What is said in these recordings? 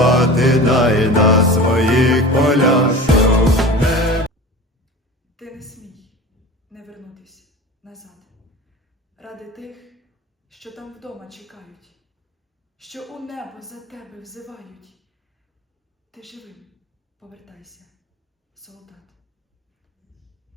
панувати дай на своїх полях. Не... Ти не смій не вернутися назад. Ради тих, що там вдома чекають, що у небо за тебе взивають. Ти живим повертайся, солдат.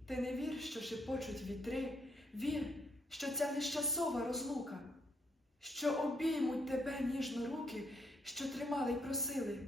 Ти не вір, що шепочуть вітри, вір, що ця нещасова розлука, що обіймуть тебе ніжно руки що тримали й просили,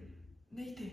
не йди.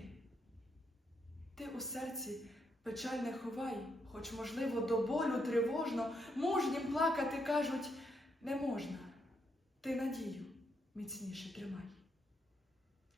Ти у серці печаль не ховай, хоч, можливо, до болю тривожно, мужнім плакати кажуть не можна. Ти надію міцніше тримай.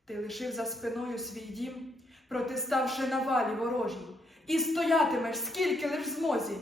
Ти лишив за спиною свій дім, протиставши навалі ворожій, і стоятимеш, скільки лиш змозі,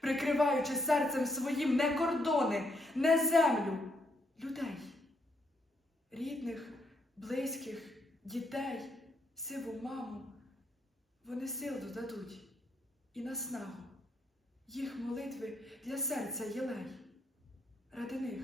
прикриваючи серцем своїм не кордони, не землю, людей, рідних, близьких, дітей, сиву маму. Вони сил додадуть і наснагу. Їх молитви для серця єлей. Ради них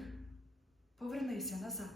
повернися назад.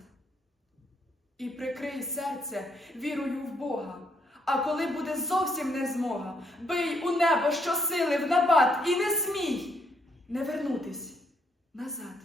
І прикрий серце вірою в Бога. А коли буде зовсім не змога, бий у небо щосили в набат і не смій не вернутись назад.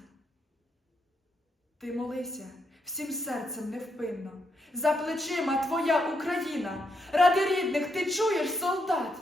Ти молися всім серцем невпинно, за плечима твоя Україна, ради рідних ти чуєш солдат.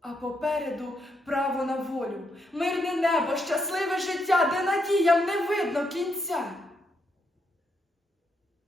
А попереду право на волю, мирне небо, щасливе життя, де надіям не видно кінця.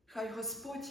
Хай Господь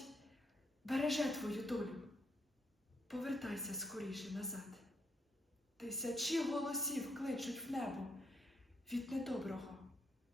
береже твою долю, повертайся скоріше назад. Тисячі голосів кличуть в небо від недоброго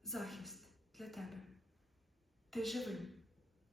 захист для тебе. Ти живий,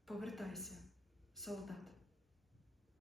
повертайся, солдат.